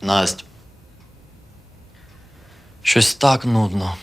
Насть. Щось так нудно.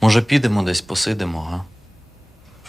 Може, підемо десь посидимо, га?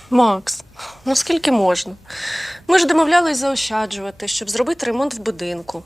Макс, ну скільки можна? Ми ж домовлялись заощаджувати, щоб зробити ремонт в будинку.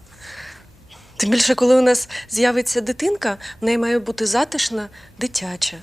Тим більше, коли у нас з'явиться дитинка, в неї має бути затишна, дитяча.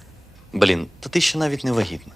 Блін, та ти ще навіть не вагітна.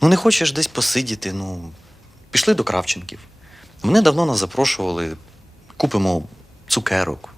Ну, не хочеш десь посидіти, ну, пішли до Кравченків. Вони давно нас запрошували, купимо цукерок,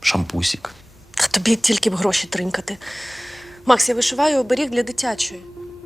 шампусік. Та тобі тільки б гроші тринкати. Макс, я вишиваю оберіг для дитячої.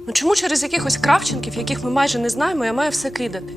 Ну чому через якихось кравченків, яких ми майже не знаємо, я маю все кидати?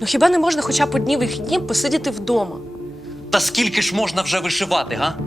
Ну хіба не можна хоча б одні вихідні посидіти вдома? Та скільки ж можна вже вишивати, га?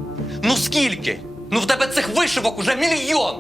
Ну скільки? Ну в тебе цих вишивок уже мільйон!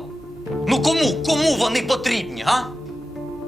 Ну кому? Кому вони потрібні, га?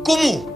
Кому?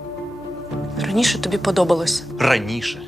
Раніше тобі подобалося. Раніше.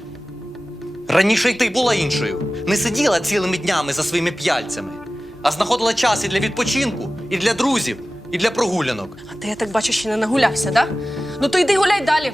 Раніше й ти була іншою. Не сиділа цілими днями за своїми п'яльцями, а знаходила час і для відпочинку, і для друзів, і для прогулянок. А ти, я так бачу, ще не нагулявся, да? Ну то йди гуляй далі.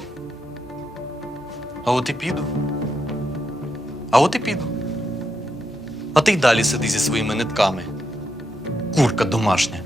А от і піду. А от і піду. А ти й далі сиди зі своїми нитками. Курка домашня.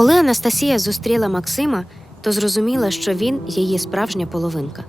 Коли Анастасія зустріла Максима, то зрозуміла, що він її справжня половинка.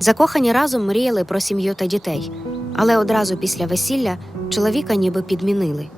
Закохані разом мріяли про сім'ю та дітей, але одразу після весілля чоловіка ніби підмінили.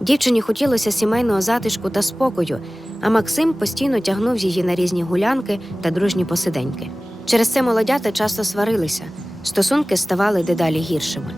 Дівчині хотілося сімейного затишку та спокою, а Максим постійно тягнув її на різні гулянки та дружні посиденьки. Через це молодята часто сварилися, стосунки ставали дедалі гіршими.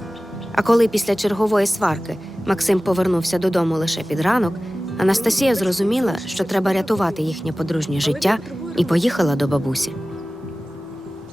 А коли після чергової сварки Максим повернувся додому лише під ранок, Анастасія зрозуміла, що треба рятувати їхнє подружнє життя, і поїхала до бабусі.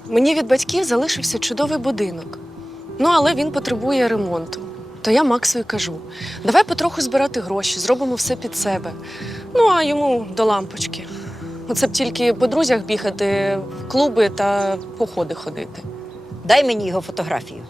Мені від батьків залишився чудовий будинок. Ну, але він потребує ремонту. То я Максу і кажу: давай потроху збирати гроші, зробимо все під себе. Ну, а йому до лампочки. Оце б тільки по друзях бігати, в клуби та походи ходити. Дай мені його фотографію.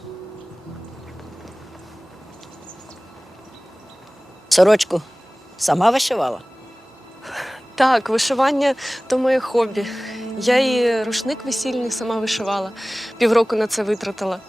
Сорочку сама вишивала. Так, вишивання то моє хобі. Я і рушник весільний сама вишивала. Півроку на це витратила.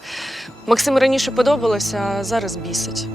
Максиму раніше подобалося, а зараз бісить.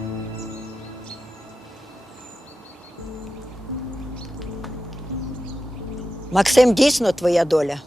Максим дійсно твоя доля.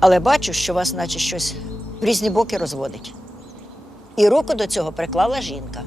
Але бачу, що вас, наче щось в різні боки розводить. І руку до цього приклала жінка.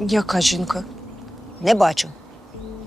Яка жінка? Не бачу.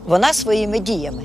Вона своїми діями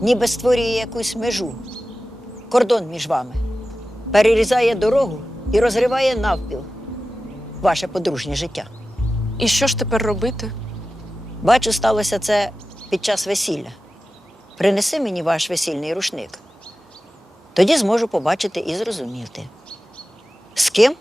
ніби створює якусь межу, кордон між вами, перерізає дорогу і розриває навпіл ваше подружнє життя. І що ж тепер робити? Бачу, сталося це під час весілля. Принеси мені ваш весільний рушник. Тоді зможу побачити і зрозуміти, з ким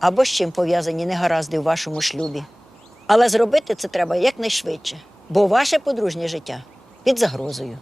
або з чим пов'язані негаразди в вашому шлюбі. Але зробити це треба якнайшвидше, бо ваше подружнє життя під загрозою.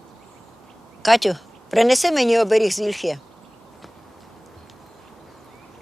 Катю, принеси мені оберіг з вільхи.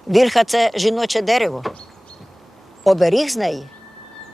Вільха це жіноче дерево. Оберіг з неї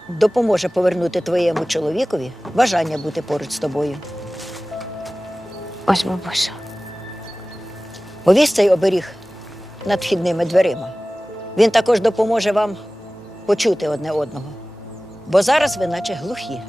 допоможе повернути твоєму чоловікові бажання бути поруч з тобою. Ось бабуся. Повісь цей оберіг над вхідними дверима. Він також допоможе вам почути одне одного. Бо зараз ви наче глухі,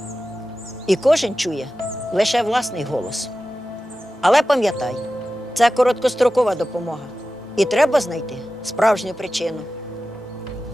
і кожен чує лише власний голос. Але пам'ятай, це короткострокова допомога, і треба знайти справжню причину.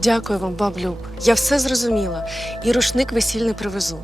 Дякую вам, баб Люб. Я все зрозуміла. І рушник весільний привезу.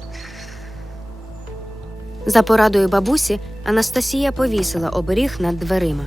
За порадою бабусі Анастасія повісила оберіг над дверима.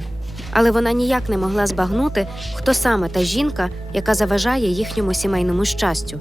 Але вона ніяк не могла збагнути, хто саме та жінка, яка заважає їхньому сімейному щастю.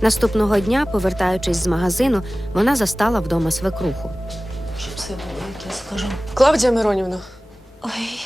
Наступного дня, повертаючись з магазину, вона застала вдома свекруху. Щоб все було, як я скажу. Клавдія Миронівна, Ой,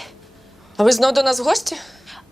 А ви знову до нас в гості?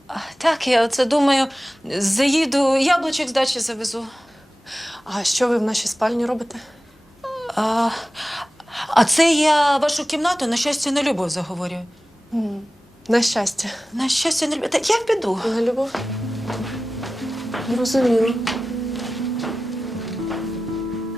А, Так, я оце думаю, заїду, яблучок з дачі завезу. А що ви в нашій спальні робите? А, а це я вашу кімнату на щастя на любов заговорюю. На щастя. На щастя на любов. Та я піду. На любов? Розуміло.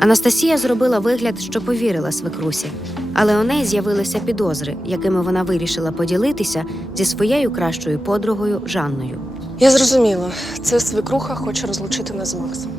Анастасія зробила вигляд, що повірила свекрусі, але у неї з'явилися підозри, якими вона вирішила поділитися зі своєю кращою подругою Жанною. Я зрозуміла. Це свекруха хоче розлучити нас з Максом.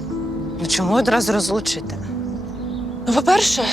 Ну чому одразу розлучити? Ну, по-перше,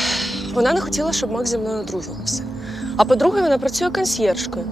вона не хотіла, щоб Макс зі мною одружувався. А по-друге, вона працює консьєржкою.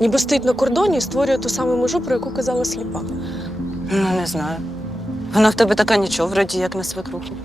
Ніби стоїть на кордоні і створює ту саму межу, про яку казала сліпа. Ну, не знаю. Вона в тебе така нічого, вроді як на свекруху.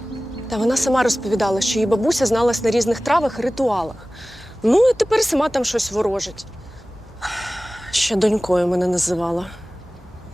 Та вона сама розповідала, що її бабуся зналась на різних травах і ритуалах. Ну, і тепер сама там щось ворожить. Ще донькою мене називала.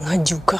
Гадюка.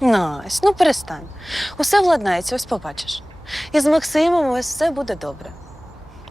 Настя, ну перестань. Усе владнається, ось побачиш. І з Максимом ось все буде добре.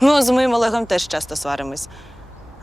Ну, з моїм Олегом теж часто сваримось.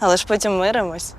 Але ж потім миримось.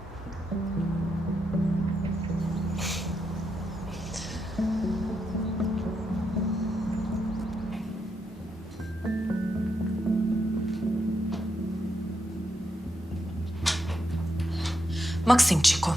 Максимчику,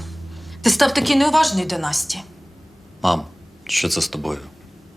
ти став такий неуважний до Насті. Мам, що це з тобою?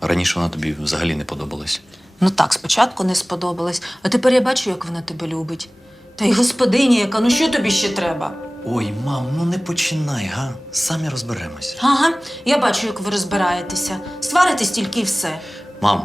Раніше вона тобі взагалі не подобалась. Ну так, спочатку не сподобалось, а тепер я бачу, як вона тебе любить. Та й господиня, яка, ну що тобі ще треба? Ой, мам, ну не починай, га? Самі розберемось. Ага, я бачу, як ви розбираєтеся. Сваритесь тільки і все. Мам,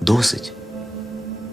досить.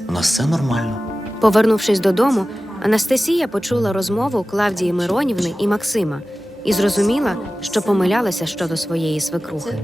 У нас все нормально. Повернувшись додому, Анастасія почула розмову Клавдії Миронівни і Максима і зрозуміла, що помилялася щодо своєї свекрухи.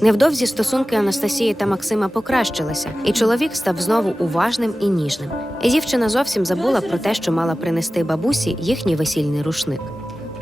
Невдовзі стосунки Анастасії та Максима покращилися, і чоловік став знову уважним і ніжним. І дівчина зовсім забула про те, що мала принести бабусі їхній весільний рушник.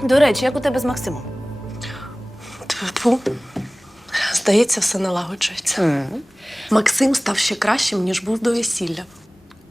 До речі, як у тебе з Максимом? Тьфу. Здається, все налагоджується. Максим став ще кращим, ніж був до весілля.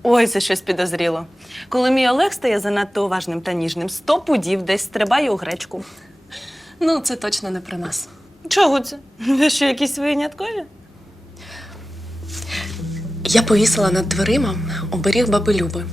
Ой, це щось підозріло. Коли мій Олег стає занадто уважним та ніжним, сто пудів десь стрибає у гречку. Ну, це точно не про нас. Чого це? Ви що, якісь виняткові? Я повісила над дверима оберіг баби Люби.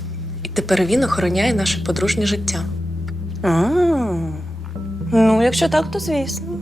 І тепер він охороняє наше подружнє життя. А, ну, якщо так, то звісно.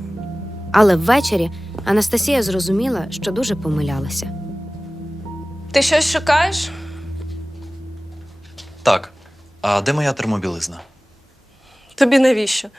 Але ввечері Анастасія зрозуміла, що дуже помилялася. Ти щось шукаєш? Так, а де моя термобілизна? Тобі навіщо?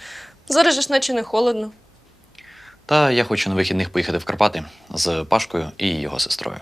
Зараз же ж наче не холодно. Та я хочу на вихідних поїхати в Карпати з Пашкою і його сестрою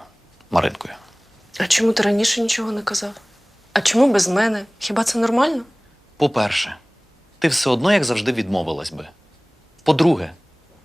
Маринкою. А чому ти раніше нічого не казав? А чому без мене? Хіба це нормально? По-перше, ти все одно, як завжди, відмовилась би. По-друге,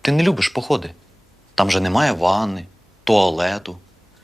ти не любиш походи. Там же немає ванни, туалету,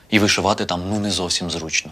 і вишивати там ну не зовсім зручно.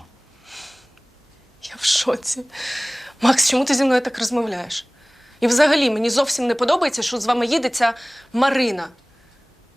Я в шоці. Макс, чому ти зі мною так розмовляєш? І взагалі мені зовсім не подобається, що з вами їде ця Марина.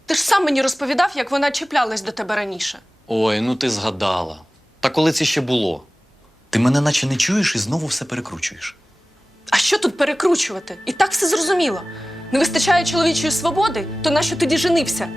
Ти ж сам мені розповідав, як вона чіплялась до тебе раніше. Ой, ну ти згадала. Та коли це ще було? Ти мене наче не чуєш і знову все перекручуєш. А що тут перекручувати? І так все зрозуміло. Не вистачає чоловічої свободи, то нащо тоді женився?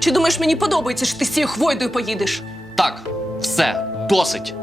Чи думаєш, мені подобається, що ти з цією хвойдою поїдеш? Так, все, досить.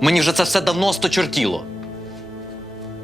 Мені вже це все давно сточертіло.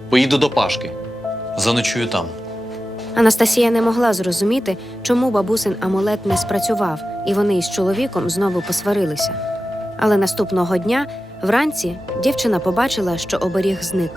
Поїду до Пашки. Заночую там. Анастасія не могла зрозуміти, чому бабусин амулет не спрацював, і вони із чоловіком знову посварилися. Але наступного дня, вранці, дівчина побачила, що оберіг зник.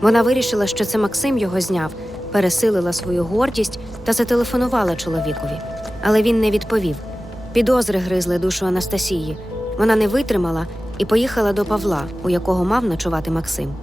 Вона вирішила, що це Максим його зняв, пересилила свою гордість та зателефонувала чоловікові. Але він не відповів. Підозри гризли душу Анастасії. Вона не витримала і поїхала до Павла, у якого мав ночувати Максим.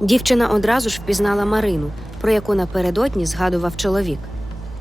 Дівчина одразу ж впізнала Марину, про яку напередодні згадував чоловік.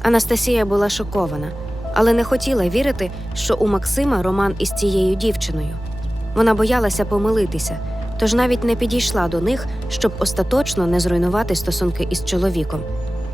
Анастасія була шокована, але не хотіла вірити, що у Максима роман із цією дівчиною. Вона боялася помилитися, тож навіть не підійшла до них, щоб остаточно не зруйнувати стосунки із чоловіком.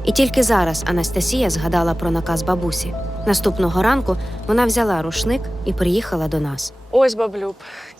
І тільки зараз Анастасія згадала про наказ бабусі. Наступного ранку вона взяла рушник і приїхала до нас. Ось, баблюб,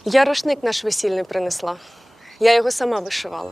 я рушник наш весільний принесла. Я його сама вишивала.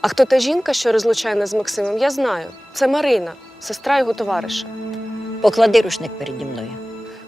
А хто та жінка, що розлучає нас з Максимом, я знаю. Це Марина, сестра його товариша. Поклади рушник переді мною.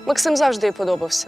Максим завжди їй подобався.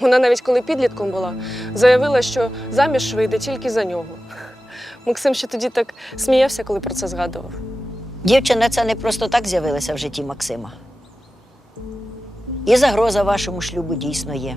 Вона навіть коли підлітком була, заявила, що заміж вийде тільки за нього. Максим ще тоді так сміявся, коли про це згадував. Дівчина ця не просто так з'явилася в житті Максима. І загроза вашому шлюбу дійсно є.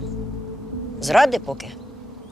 Зради поки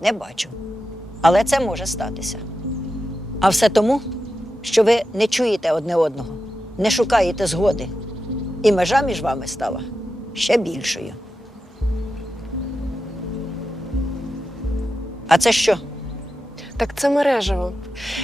не бачу. Але це може статися. А все тому, що ви не чуєте одне одного, не шукаєте згоди. І межа між вами стала ще більшою. А це що? Так це мережево.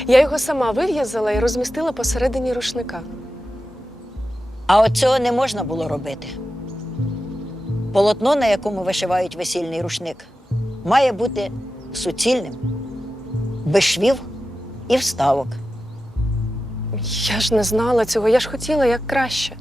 Я його сама вив'язала і розмістила посередині рушника. А от цього не можна було робити. Полотно, на якому вишивають весільний рушник, має бути суцільним, без швів і вставок. Я ж не знала цього, я ж хотіла як краще.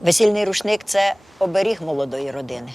Весільний рушник це оберіг молодої родини.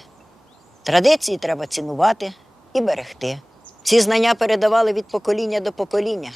Традиції треба цінувати і берегти. Ці знання передавали від покоління до покоління.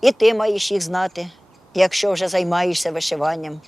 І ти маєш їх знати, якщо вже займаєшся вишиванням.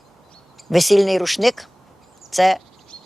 Весільний рушник це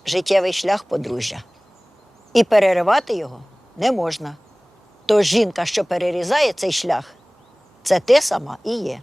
життєвий шлях подружжя. І переривати його не можна. Тож жінка, що перерізає цей шлях, це ти сама і є.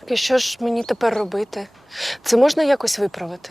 Так і що ж мені тепер робити? Це можна якось виправити?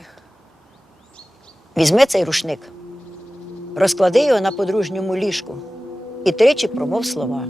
Візьми цей рушник, розклади його на подружньому ліжку і тричі промов слова.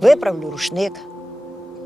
Виправлю рушник,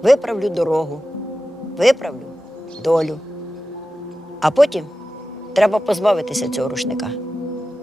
виправлю дорогу, виправлю долю. А потім треба позбавитися цього рушника.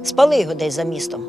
Спали його десь за містом.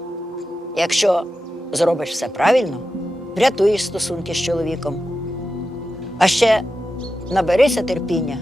Якщо зробиш все правильно, врятуєш стосунки з чоловіком. А ще наберися терпіння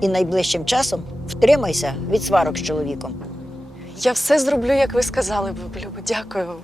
і найближчим часом втримайся від сварок з чоловіком. Я все зроблю, як ви сказали, бабу. Дякую вам.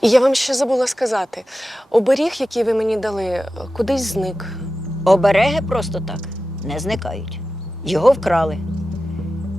І я вам ще забула сказати: оберіг, який ви мені дали, кудись зник. Обереги просто так не зникають. Його вкрали.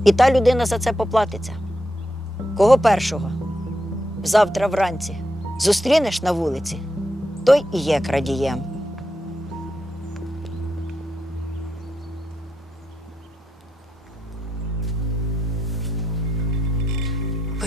І та людина за це поплатиться. Кого першого? Завтра вранці зустрінеш на вулиці, той і є крадієм.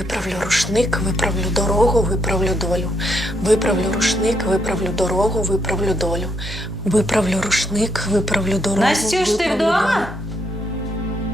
Виправлю рушник, виправлю дорогу, виправлю долю. Виправлю рушник, виправлю дорогу, виправлю долю. Виправлю рушник, виправлю дорогу. Настюш, ти виправлю вдома?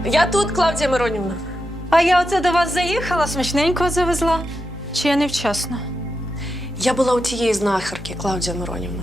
Я тут, Клавдія Миронівна. А я оце до вас заїхала, смачненького завезла. Чи я невчасно? Я була у тієї знахарки, Клавдія Миронівна.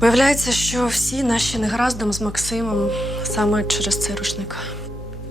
Виявляється, що всі наші негараздом з Максимом саме через цей рушник.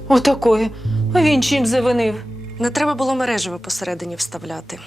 Отакої. А він чим завинив? Не треба було мережево посередині вставляти.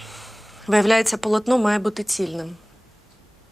Виявляється, полотно має бути цільним.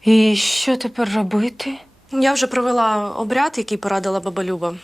І що тепер робити? Я вже провела обряд, який порадила баба Люба.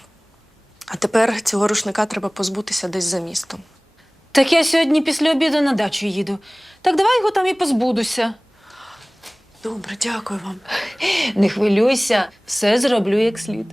А тепер цього рушника треба позбутися десь за містом. Так я сьогодні після обіду на дачу їду. Так давай його там і позбудуся. Добре, дякую вам. Не хвилюйся, все зроблю як слід.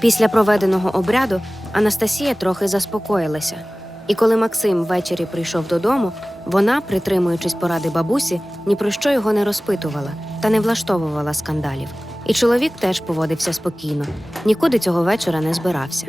Після проведеного обряду Анастасія трохи заспокоїлася. І коли Максим ввечері прийшов додому, вона, притримуючись поради бабусі, ні про що його не розпитувала та не влаштовувала скандалів. І чоловік теж поводився спокійно, нікуди цього вечора не збирався.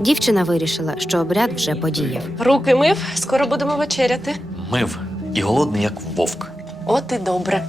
Дівчина вирішила, що обряд вже подіяв. Руки мив, скоро будемо вечеряти. Мив і голодний, як вовк. От і добре.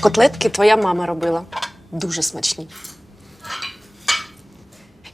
Котлетки твоя мама робила. Дуже смачні.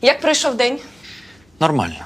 Як пройшов день? Нормально.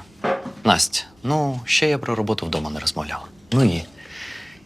Настя, ну ще я про роботу вдома не розмовляла. Ну і,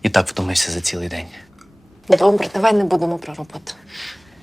і так втомився за цілий день. Добре, давай не будемо про роботу.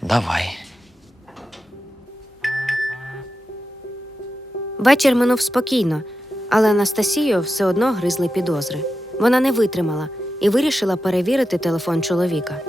Давай. Вечір минув спокійно, але Анастасію все одно гризли підозри. Вона не витримала і вирішила перевірити телефон чоловіка.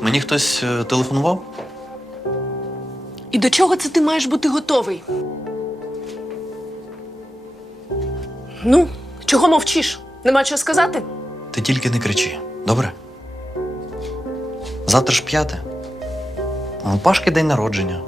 Мені хтось е, телефонував? І до чого це ти маєш бути готовий? Ну, чого мовчиш? Нема чого сказати? Ти тільки не кричи, добре? Завтра ж п'яте. А У Пашки день народження.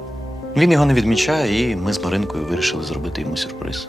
Він його не відмічає, і ми з Маринкою вирішили зробити йому сюрприз.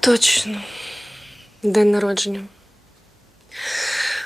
Точно. День народження.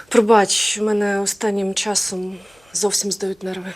Пробач, у мене останнім часом зовсім здають нерви.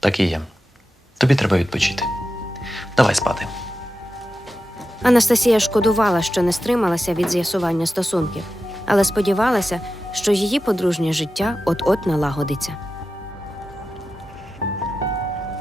Так і є. Тобі треба відпочити. Давай спати. Анастасія шкодувала, що не стрималася від з'ясування стосунків, але сподівалася, що її подружнє життя от-от налагодиться.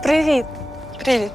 Привіт. Привіт.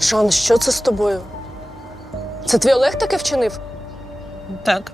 Жан, що це з тобою? Це твій Олег таке вчинив? Так.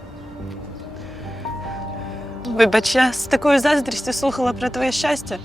Вибач, я з такою заздрістю слухала про твоє щастя.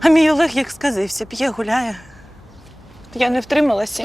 А мій Олег, як сказився, п'є, гуляє. Я не втрималася.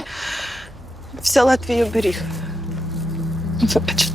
Взяла твій оберіг. Вибач.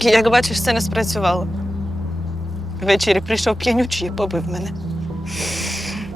Як бачиш, це не спрацювало. Ввечері прийшов п'янючий і побив мене.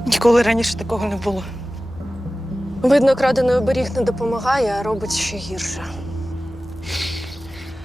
Ніколи раніше такого не було. Видно, крадений оберіг не допомагає, а робить ще гірше.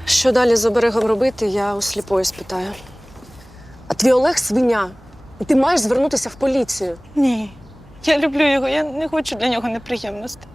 Що далі з оберегом робити, я у сліпої спитаю. А твій Олег свиня, ти маєш звернутися в поліцію. Ні, я люблю його, я не хочу для нього неприємностей.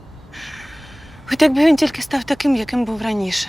От якби він тільки став таким, яким був раніше.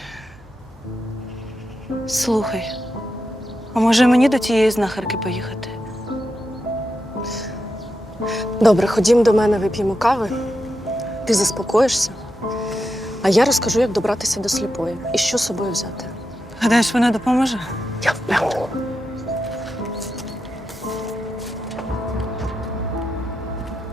Слухай, а може мені до тієї знахарки поїхати? Добре, ходім до мене, вип'ємо кави. Ти заспокоїшся. А я розкажу, як добратися до сліпої і що з собою взяти. Гадаєш, вона допоможе? Я впевнена.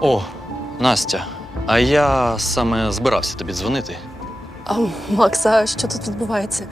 О, Настя, а я саме збирався тобі дзвонити. А Макс, а що тут відбувається?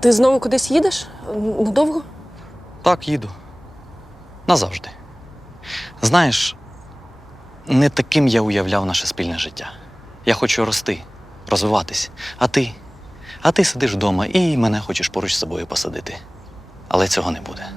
Ти знову кудись їдеш? Надовго? Так, їду. Назавжди. Знаєш, не таким я уявляв наше спільне життя. Я хочу рости, розвиватись. А ти? А ти сидиш вдома і мене хочеш поруч з собою посадити. Але цього не буде.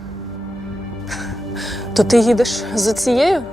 То ти їдеш за цією?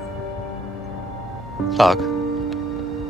Так.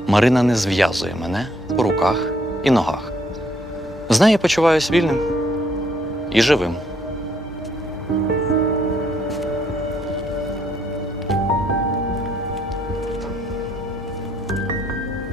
Марина не зв'язує мене по руках і ногах. З нею я почуваюся вільним і живим.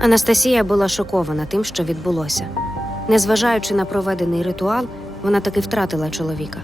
Анастасія була шокована тим, що відбулося. Незважаючи на проведений ритуал, вона таки втратила чоловіка.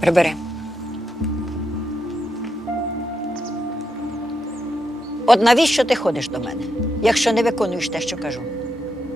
Прибери. От навіщо ти ходиш до мене, якщо не виконуєш те, що кажу?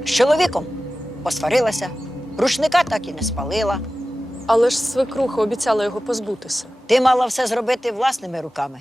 З чоловіком посварилася, рушника так і не спалила. Але ж свекруха обіцяла його позбутися. Ти мала все зробити власними руками.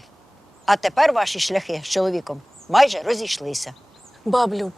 А тепер ваші шляхи з чоловіком майже розійшлися. Баблюб,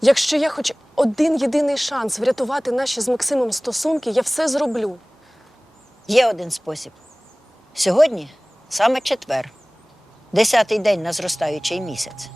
якщо я хоч один єдиний шанс врятувати наші з Максимом стосунки, я все зроблю. Є один спосіб. Сьогодні саме четвер, десятий день на зростаючий місяць.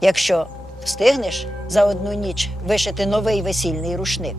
Якщо встигнеш за одну ніч вишити новий весільний рушник,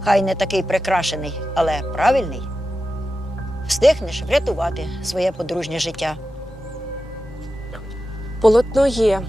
хай не такий прикрашений, але правильний, встигнеш врятувати своє подружнє життя. Полотно є,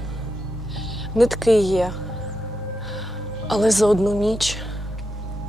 нитки є. Але за одну ніч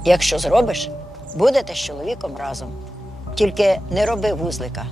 Якщо зробиш, будете з чоловіком разом. Тільки не роби вузлика.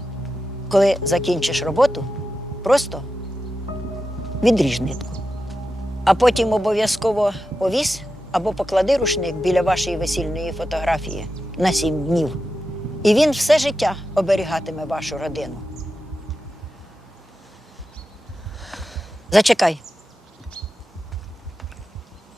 Коли закінчиш роботу, просто відріж нитку. А потім обов'язково повісь або поклади рушник біля вашої весільної фотографії на сім днів. І він все життя оберігатиме вашу родину. Зачекай.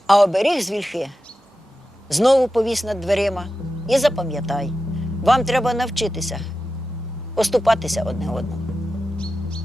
А оберіг з вільхи знову повісь над дверима і запам'ятай, вам треба навчитися поступатися одне одному.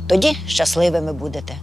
Тоді щасливими будете.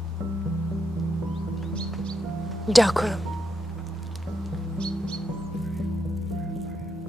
дякую.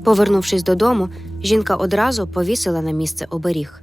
Повернувшись додому, жінка одразу повісила на місце оберіг.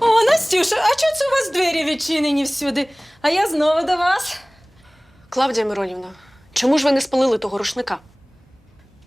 О, Настюша, а чого це у вас двері відчинені всюди? А я знову до вас. Клавдія Миронівна, чому ж ви не спалили того рушника?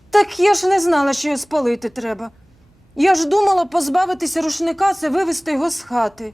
Так я ж не знала, що його спалити треба. Я ж думала позбавитися рушника це вивезти його з хати.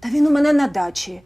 Та він у мене на дачі.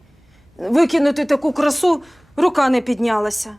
Викинути таку красу рука не піднялася.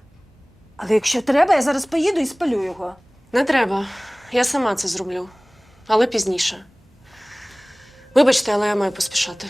Але якщо треба, я зараз поїду і спалю його. Не треба. Я сама це зроблю. Але пізніше. Вибачте, але я маю поспішати.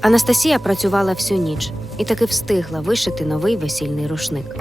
Анастасія працювала всю ніч і таки встигла вишити новий весільний рушник.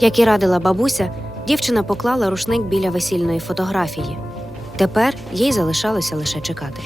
Як і радила бабуся, дівчина поклала рушник біля весільної фотографії. Тепер їй залишалося лише чекати.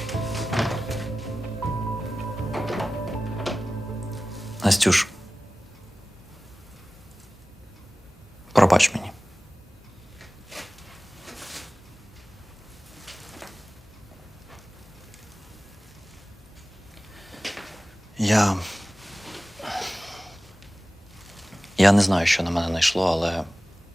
Я не знаю, що на мене найшло, але.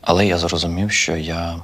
Але я зрозумів, що я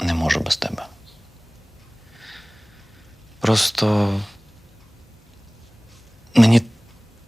не можу без тебе. Просто мені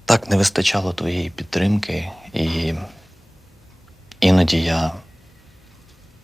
так не вистачало твоєї підтримки, і іноді я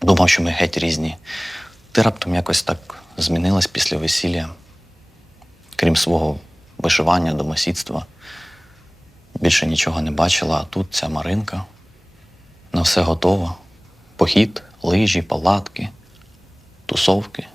думав, що ми геть різні. Ти раптом якось так змінилась після весілля, крім свого вишивання, домосідства. Більше нічого не бачила, а тут ця Маринка. На все готово. Похід, лижі, палатки, тусовки.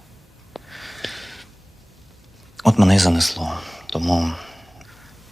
От мене й занесло. Тому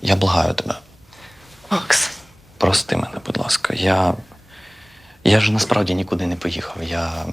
я благаю тебе. Макс, Прости мене, будь ласка. Я. Я ж насправді нікуди не поїхав. Я.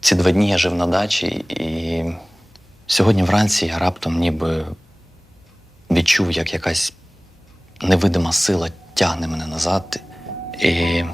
Ці два дні я жив на дачі, і сьогодні вранці я раптом ніби відчув, як якась невидима сила тягне мене назад. І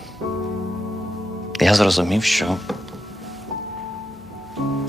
я зрозумів, що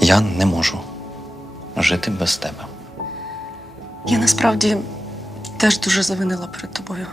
я не можу жити без тебе. я насправді теж дуже завинила перед тобою.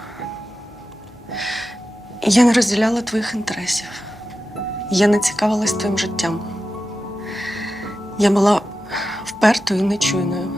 Я не розділяла твоїх інтересів. Я не цікавилась твоїм життям. Я була впертою і нечуйною.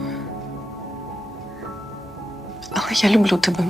Але я люблю тебе.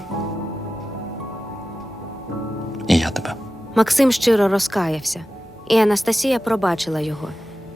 І я тебе. Максим щиро розкаявся, і Анастасія пробачила його,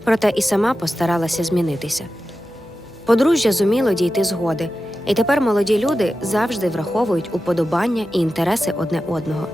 проте і сама постаралася змінитися. Подружжя зуміло дійти згоди, і тепер молоді люди завжди враховують уподобання і інтереси одне одного.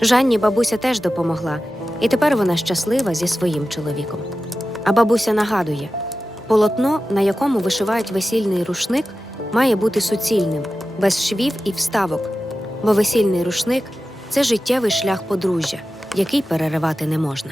Жанні бабуся теж допомогла, і тепер вона щаслива зі своїм чоловіком. А бабуся нагадує: полотно, на якому вишивають весільний рушник, має бути суцільним, без швів і вставок, бо весільний рушник це життєвий шлях подружжя, який переривати не можна.